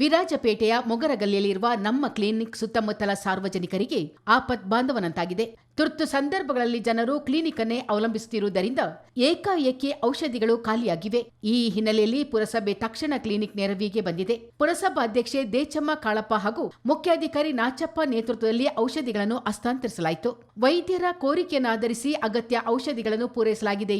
ವಿರಾಜಪೇಟೆಯ ಮೊಗರಗಲ್ಲಿಯಲ್ಲಿರುವ ನಮ್ಮ ಕ್ಲಿನಿಕ್ ಸುತ್ತಮುತ್ತಲ ಸಾರ್ವಜನಿಕರಿಗೆ ಆಪತ್ ಬಾಂಧವನಂತಾಗಿದೆ. ತುರ್ತು ಸಂದರ್ಭಗಳಲ್ಲಿ ಜನರು ಕ್ಲಿನಿಕ್ ಅನ್ನೇ ಅವಲಂಬಿಸುತ್ತಿರುವುದರಿಂದ ಏಕಾಏಕಿ ಔಷಧಿಗಳು ಖಾಲಿಯಾಗಿವೆ. ಈ ಹಿನ್ನೆಲೆಯಲ್ಲಿ ಪುರಸಭೆ ತಕ್ಷಣ ಕ್ಲಿನಿಕ್ ನೆರವಿಗೆ ಬಂದಿದೆ. ಪುರಸಭಾಧ್ಯಕ್ಷೆ ದೇಚಮ್ಮ ಕಾಳಪ್ಪ ಹಾಗೂ ಮುಖ್ಯಾಧಿಕಾರಿ ನಾಚಪ್ಪ ನೇತೃತ್ವದಲ್ಲಿ ಔಷಧಿಗಳನ್ನು ಹಸ್ತಾಂತರಿಸಲಾಯಿತು. ವೈದ್ಯರ ಕೋರಿಕೆಯನ್ನು ಆಧರಿಸಿ ಅಗತ್ಯ ಔಷಧಿಗಳನ್ನು ಪೂರೈಸಲಾಗಿದೆ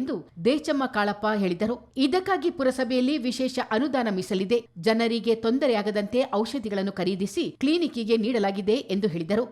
ಎಂದು ದೇಚಮ್ಮ ಕಾಳಪ್ಪ ಹೇಳಿದರು. ಇದಕ್ಕಾಗಿ ಪುರಸಭೆಯಲ್ಲಿ ವಿಶೇಷ ಅನುದಾನ ಮೀಸಲಿದೆ. ಜನರಿಗೆ ತೊಂದರೆಯಾಗದಂತೆ ಔಷಧಿಗಳನ್ನು ಖರೀದಿಸಿ ಕ್ಲಿನಿಕ್ಗೆ ನೀಡಲಾಗಿದೆ ಎಂದು ಹೇಳಿದರು.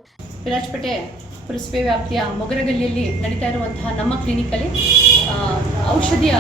ಪುರಸಭೆ ವ್ಯಾಪ್ತಿಯ ಮೊಗರಗಲ್ಲಿಯಲ್ಲಿ ನಡೀತಾ ಇರುವಂತಹ ನಮ್ಮ ಕ್ಲಿನಿಕಲ್ಲಿ ಔಷಧಿಯ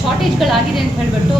ಶಾರ್ಟೇಜ್ಗಳಾಗಿದೆ ಅಂತ ಹೇಳಿಬಿಟ್ಟು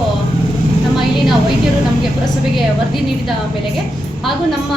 ನಮ್ಮ ಇಲ್ಲಿನ ವೈದ್ಯರು ನಮಗೆ ಪುರಸಭೆಗೆ ವರದಿ ನೀಡಿದ ಬೆಲೆಗೆ ಹಾಗೂ ನಮ್ಮ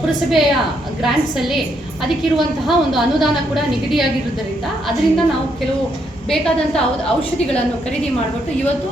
ಪುರಸಭೆಯ ಗ್ರ್ಯಾಂಟ್ಸಲ್ಲಿ ಅದಕ್ಕಿರುವಂತಹ ಒಂದು ಅನುದಾನ ಕೂಡ ನಿಗದಿಯಾಗಿರುವುದರಿಂದ ಅದರಿಂದ ನಾವು ಕೆಲವು ಬೇಕಾದಂಥ ಔಷಧಿಗಳನ್ನು ಖರೀದಿ ಮಾಡಿಬಿಟ್ಟು ಇವತ್ತು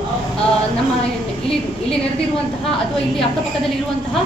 ನಮ್ಮ ಇಲ್ಲಿ ಇಲ್ಲಿ ನೆರೆದಿರುವಂತಹ ಅಥವಾ ಇಲ್ಲಿ ಅಕ್ಕಪಕ್ಕದಲ್ಲಿ ಇರುವಂತಹ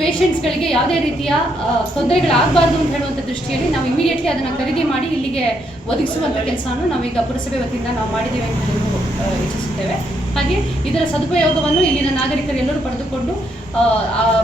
ಪೇಷಂಟ್ಸ್ಗಳಿಗೆ ಯಾವುದೇ ರೀತಿಯ ತೊಂದರೆಗಳಾಗಬಾರ್ದು ಅಂತ ಹೇಳುವಂಥ ದೃಷ್ಟಿಯಲ್ಲಿ ನಾವು ಇಮಿಡಿಯೇಟ್ಲಿ ಅದನ್ನು ಖರೀದಿ ಮಾಡಿ ಇಲ್ಲಿಗೆ ಒದಗಿಸುವಂಥ ಕೆಲಸವನ್ನು ನಾವೀಗ ಪುರಸಭೆ ವತಿಯಿಂದ ನಾವು ಮಾಡಿದ್ದೇವೆ ಅಂತ ಹೇಳಲು ಇಚ್ಛಿಸುತ್ತೇವೆ. ಹಾಗೆ ಇದರ ಸದುಪಯೋಗವನ್ನು ಇಲ್ಲಿನ ನಾಗರಿಕರು ಎಲ್ಲರೂ ಪಡೆದುಕೊಂಡು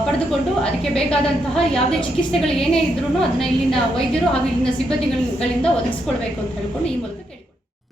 ಪಡೆದುಕೊಂಡು ಅದಕ್ಕೆ ಬೇಕಾದಂತಹ ಯಾವುದೇ ಚಿಕಿತ್ಸೆಗಳು ಏನೇ ಇದ್ರೂ ಅದನ್ನು ಇಲ್ಲಿನ ವೈದ್ಯರು ಹಾಗೂ ಇಲ್ಲಿನ ಸಿಬ್ಬಂದಿಗಳಿಂದ ಒದಗಿಸಿಕೊಳ್ಬೇಕು ಅಂತ ಹೇಳ್ಕೊಂಡು ಈ ಮೂಲಕ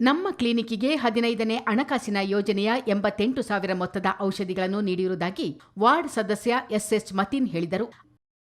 ನಮ್ಮ ಕ್ಲಿನಿಕ್ಗೆ ಹದಿನೈದನೇ ಹಣಕಾಸಿನ ಯೋಜನೆಯ ಎಂಬತ್ತೆಂಟು ಸಾವಿರ ಮೊತ್ತದ ಔಷಧಿಗಳನ್ನು ನೀಡಿರುವುದಾಗಿ ವಾರ್ಡ್ ಸದಸ್ಯ ಎಸ್ಎಸ್ ಮತೀನ್ ಹೇಳಿದರು.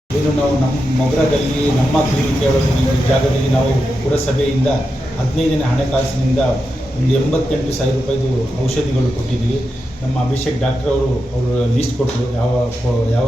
ಏನು ನಾವು ನಮ್ಮ ಮೊಗರದಲ್ಲಿ, ನಮ್ಮ ಕ್ಲಿನಿಕ್ ಜಾಗದಲ್ಲಿ ನಾವು ಪುರಸಭೆಯಿಂದ ಹದಿನೈದನೇ ಹಣಕಾಸಿನಿಂದ ಒಂದು ಎಂಬತ್ತೆಂಟು ಸಾವಿರ ರೂಪಾಯಿದು ಔಷಧಿಗಳು ಕೊಟ್ಟಿದ್ದೀವಿ. ನಮ್ಮ ಅಭಿಷೇಕ್ ಡಾಕ್ಟರ್ ಅವರು ಅವರು ಲೀಸ್ಟ್ ಕೊಟ್ಟರು ಯಾವ ಯಾವ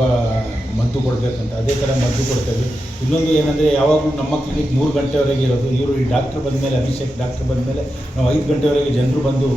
ಮದ್ದು ಕೊಡಬೇಕಂತ. ಅದೇ ಥರ ಮದ್ದು ಕೊಡ್ತೇವೆ. ಇನ್ನೊಂದು ಏನಂದರೆ, ಯಾವಾಗಲೂ ನಮ್ಮ ಕ್ಲಿನಿಕ್ ಮೂರು ಗಂಟೆವರೆಗೆ ಇರೋದು. ಇವರು ಈ ಡಾಕ್ಟರ್ ಬಂದಮೇಲೆ, ಅಭಿಷೇಕ್ ಡಾಕ್ಟರ್ ಬಂದಮೇಲೆ, ನಾವು ಐದು ಗಂಟೆವರೆಗೆ ಜನರು ಬಂದು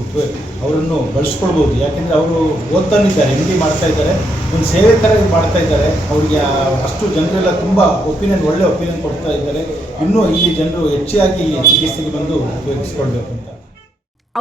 ಅವರನ್ನು ಬಳಸ್ಕೊಳ್ಬೋದು. ಯಾಕೆಂದರೆ ಅವರು ಓದ್ತಾನಿದ್ದಾರೆ ಎಂ ಡಿ ಮಾಡ್ತಾ ಇದ್ದಾರೆ. ಒಂದು ಸೇವೆ ಥರ ಮಾಡ್ತಾ ಇದ್ದಾರೆ. ಅವರಿಗೆ ಅಷ್ಟು ಜನರೆಲ್ಲ ತುಂಬ ಒಪಿನಿಯನ್ ಒಳ್ಳೆ ಒಪಿನಿಯನ್ ಕೊಡ್ತಾ ಇದ್ದಾರೆ. ಇನ್ನೂ ಇಲ್ಲಿ ಜನರು ಹೆಚ್ಚಾಗಿ ಚಿಕಿತ್ಸೆಗೆ ಬಂದು ಉಪಯೋಗಿಸ್ಕೊಳ್ಬೇಕು ಅಂತ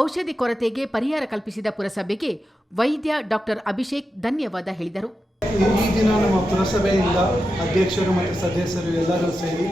ಔಷಧಿ ಕೊರತೆಗೆ ಪರಿಹಾರ ಕಲ್ಪಿಸಿದ ಪುರಸಭೆಗೆ ವೈದ್ಯ ಡಾಕ್ಟರ್ ಅಭಿಷೇಕ್ ಧನ್ಯವಾದ ಹೇಳಿದರು. ಈ ದಿನ ನಮ್ಮ ಪುರಸಭೆಯಿಂದ ಅಧ್ಯಕ್ಷರು ಮತ್ತು ಸದಸ್ಯರು ಎಲ್ಲರೂ ಸೇರಿ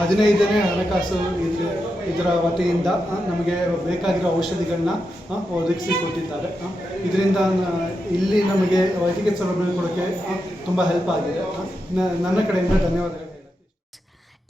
ಹದಿನೈದನೇ ಹಣಕಾಸು ಇದು ಇದರ ವತಿಯಿಂದ ನಮಗೆ ಬೇಕಾಗಿರೋ ಔಷಧಿಗಳನ್ನ ಒದಗಿಸಿ ಕೊಟ್ಟಿದ್ದಾರೆ ಇದರಿಂದ ಇಲ್ಲಿ ನಮಗೆ ವೈದ್ಯಕೀಯ ಸೌಲಭ್ಯ ಕೊಡೋಕ್ಕೆ ತುಂಬ ಹೆಲ್ಪ್ ಆಗಿದೆ. ನನ್ನ ಕಡೆಯಿಂದ ಧನ್ಯವಾದಗಳು.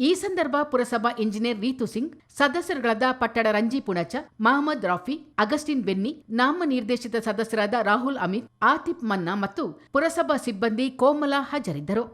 ಈ ಸಂದರ್ಭ ಪುರಸಭಾ ಇಂಜಿನಿಯರ್ ರೀತು ಸಿಂಗ್, ಸದಸ್ಯರುಗಳಾದ ಪಟ್ಟಣ ರಂಜಿ ಪುಣಚ, ಮಹಮ್ಮದ್ ರಾಫಿ, ಅಗಸ್ಟಿನ್ ಬೆನ್ನಿ, ನಾಮನಿರ್ದೇಶಿತ ಸದಸ್ಯರಾದ ರಾಹುಲ್ ಅಮಿತ್ ಆತಿಫ್ ಮನ್ನಾ ಮತ್ತು ಪುರಸಭಾ ಸಿಬ್ಬಂದಿ ಕೋಮಲ ಹಾಜರಿದ್ದರು.